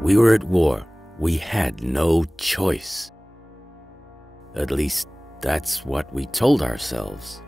We were at war. We had no choice. At least, that's what we told ourselves.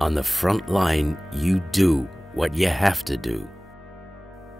On the front line, you do what you have to do.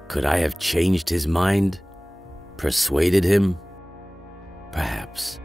Could I have changed his mind? Persuaded him? Perhaps.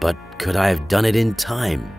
But could I have done it in time?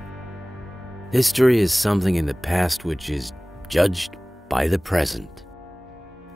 History is something in the past which is judged by the present.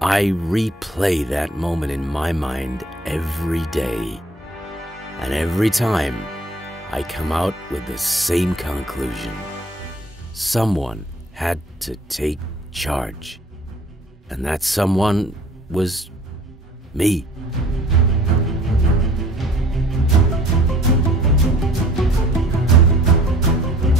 I replay that moment in my mind every day. And every time, I come out with the same conclusion. Someone had to take charge. And that someone was me.